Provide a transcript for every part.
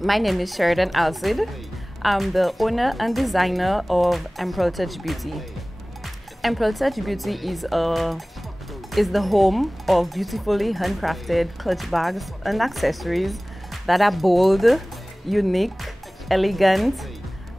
My name is Sheridan Alcid. I'm the owner and designer of Empral Touch Beauty. Empral Touch Beauty is a is the home of beautifully handcrafted clutch bags and accessories that are bold, unique, elegant,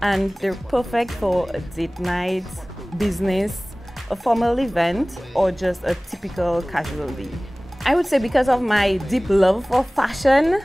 and they're perfect for a date night, business, a formal event, or just a typical casual day. I would say because of my deep love for fashion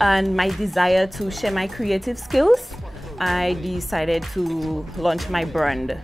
and my desire to share my creative skills, I decided to launch my brand.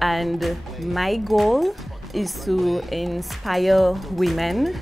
And my goal is to inspire women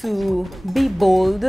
to be bold,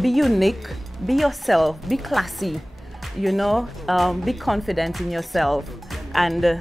be unique, be yourself, be classy, you know, um, be confident in yourself and uh,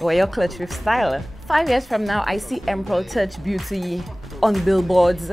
wear your clutch with style. Five years from now, I see Empral Touch Beauty on billboards,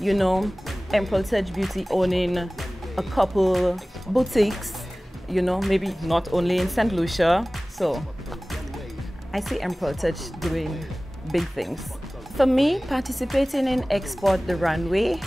you know, Empral Touch Beauty owning a couple boutiques, you know, maybe not only in St. Lucia. So I see Empral Touch doing big things. For me, participating in Export the Runway,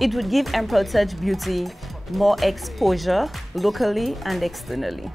it would give Empral Touch Beauty more exposure locally and externally.